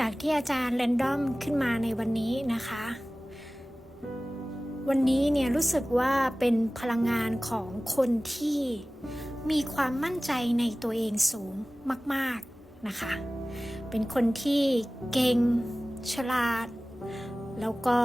จากที่อาจารย์แรนดอมขึ้นมาในวันนี้นะคะ วันนี้เนี่ยรู้สึกว่าเป็นพลังงานของคนที่มีความมั่นใจในตัวเองสูงมาก ๆนะคะ เป็นคนที่เก่งฉลาด แล้วก็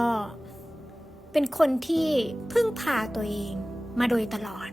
เป็นคนที่พึ่งพาตัวเองมาโดยตลอด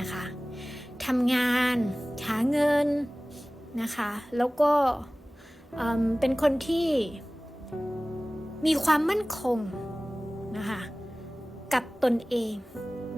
นะคะทำงานหาเงินนะคะ แล้วก็ เป็นคนที่มีความมั่นคงนะคะกับตนเอง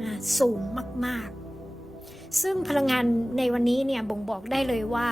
นะสูงมาก ๆ ซึ่งพลังงานในวันนี้เนี่ยบ่งบอกได้เลยว่า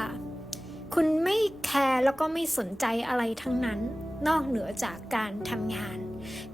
คุณไม่แคร์แล้วก็ไม่สนใจอะไรทั้งนั้น นอกเหนือจากการทำงาน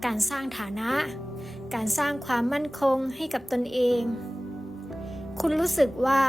การสร้างฐานะ การสร้างความมั่นคงให้กับตนเอง คุณรู้สึกว่า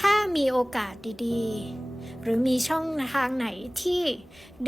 ถ้ามีโอกาสดี ๆ รือมีช่องทางไหนที่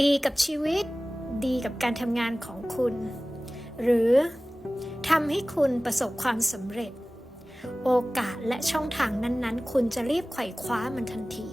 ดีกับชีวิต ดีกับการทำงานของคุณ หรือทำให้คุณประสบความสำเร็จ โอกาสและช่องทางนั้นๆ คุณจะรีบไขว่คว้ามันทันที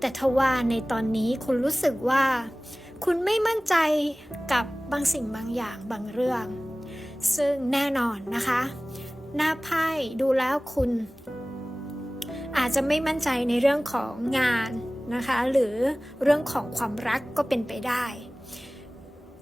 แต่ทว่าในตอนนี้คุณรู้สึกว่า คุณไม่มั่นใจกับบางสิ่งบางอย่างบางเรื่อง ซึ่งแน่นอนนะคะ หน้าไพ่ดูแล้วคุณอาจจะไม่มั่นใจในเรื่องของงาน นะคะ หรือเรื่องของความรักก็เป็นไปได้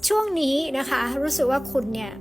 ช่วงนี้นะคะรู้สึกว่าคุณเนี่ย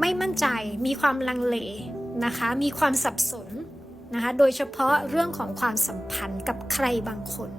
ไม่มั่นใจมีความลังเลนะคะ มีความสับสนนะคะ โดยเฉพาะเรื่องของความสัมพันธ์กับใครบางคน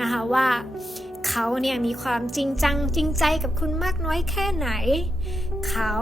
นะคะว่าเขาเนี่ยมีความจริงจังจริงใจกับคุณมากน้อยแค่ไหน เขา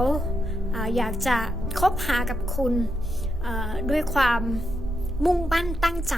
อยากจะคบหากับคุณด้วยความมุ่งมั่นตั้งใจ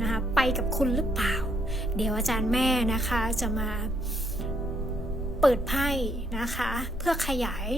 นะคะไปกับคุณหรือเปล่า เดี๋ยวอาจารย์แม่นะคะจะมาเปิดไพ่นะคะ เพื่อขยาย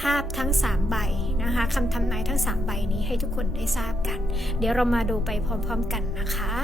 ภาพทั้ง 3 ใบนะคะคำทำนายทั้ง 3 ใบนี้ให้ทุกคนได้ทราบกัน เดี๋ยวเรามาดูไปพร้อม ๆ กันนะคะ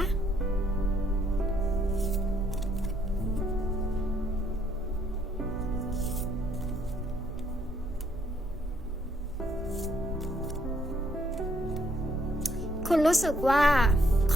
คุณรู้สึกว่า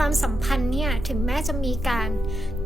ความสัมพันธ์เนี่ยถึงแม้จะมีการ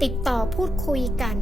ติดต่อพูดคุยกัน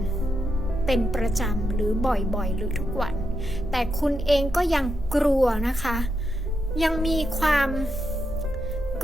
เป็นประจำหรือบ่อยๆ หรือทุกวัน แต่คุณเองก็ยังกลัวนะคะ ยังมีความ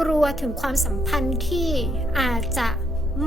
กลัวถึงความสัมพันธ์ที่อาจจะ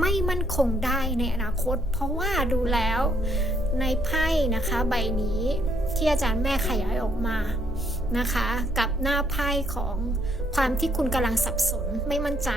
ไม่มั่นคงได้ในอนาคต เพราะว่าดูแล้วในไพ่นะคะ ใบนี้ที่อาจารย์แม่ขยายออกมา นะคะ กับหน้าไพ่ของความที่คุณกำลังสับสนไม่มั่นใจ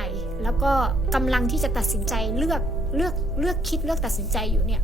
แล้วก็กำลังที่จะตัดสินใจเลือกเลือกเลือกคิดเลือกตัดสินใจอยู่เนี่ย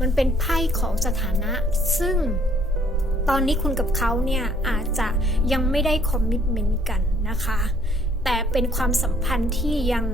มันเป็นไพ่ของสถานะ ซึ่งตอนนี้คุณกับเขาเนี่ยอาจจะยังไม่ได้คอมมิชเมนต์กันนะคะ แต่เป็นความสัมพันธ์ที่ยัง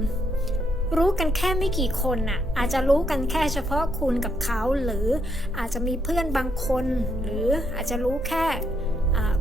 รู้กันแค่ไม่กี่คนน่ะอาจจะรู้กันแค่เฉพาะคุณกับเขา หรืออาจจะมีเพื่อนบางคน หรืออาจจะรู้แค่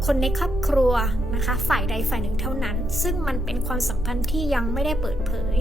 คนในครอบครัวนะคะ ฝ่ายใดฝ่ายหนึ่งเท่านั้น ซึ่งมันเป็นความสัมพันธ์ที่ยังไม่ได้เปิดเผย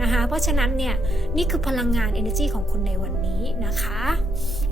นะคะ เพราะฉะนั้นเนี่ยนี่คือพลังงาน energy ของคุณในวันนี้นะคะ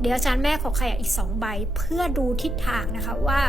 เดี๋ยวอาจารย์แม่ขอขยายอีก 2 ใบเพื่อดูทิศทางนะคะว่า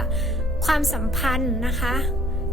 ความสัมพันธ์นะคะ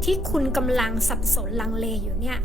ที่คุณกำลังสับสนลังเลอยู่เนี่ย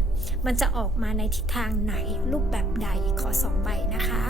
มันจะออกมาในทิศทางไหนรูปแบบใดขอสองใบนะคะ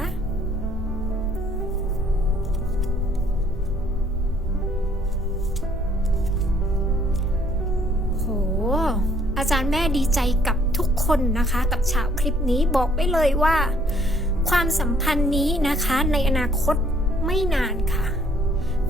จารย์แม่ดีใจกับทุกคนนะคะ กับฉากคลิปนี้บอกไปเลยว่า ความสัมพันธ์นี้นะคะในอนาคตไม่นานค่ะ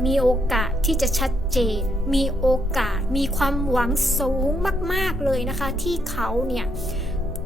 มีโอกาสที่จะชัดเจน มีโอกาสมีความหวังสูงมาก ๆ เลยนะคะ ที่เขาเนี่ย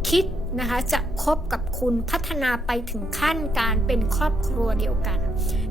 คิดนะคะจะคบกับคุณพัฒนาไปถึงขั้นการเป็นครอบครัวเดียวกัน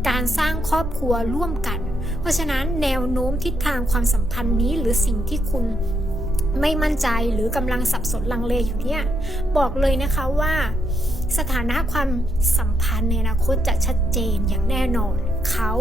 การสร้างครอบครัวร่วมกัน เพราะฉะนั้นแนวโน้มทิศทางความสัมพันธ์นี้หรือสิ่งที่คุณ ไม่มั่นใจหรือกำลังสับสนลังเลอยู่เนี่ยบอกเลยนะคะว่าสถานะความสัมพันธ์ในอนาคตจะชัดเจนอย่างแน่นอน เขา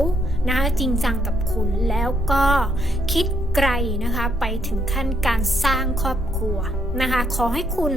นะจริงจังกับคุณแล้วก็คิดไกลนะคะไปถึงขั้นการสร้างครอบครัวนะคะขอให้คุณ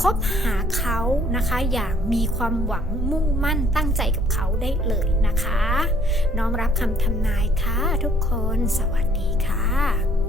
คบหาเขานะคะอย่างมีความหวังมุ่งมั่นตั้งใจกับเขาได้เลยนะคะ น้อมรับคำทำนายค่ะทุกคนสวัสดีค่ะ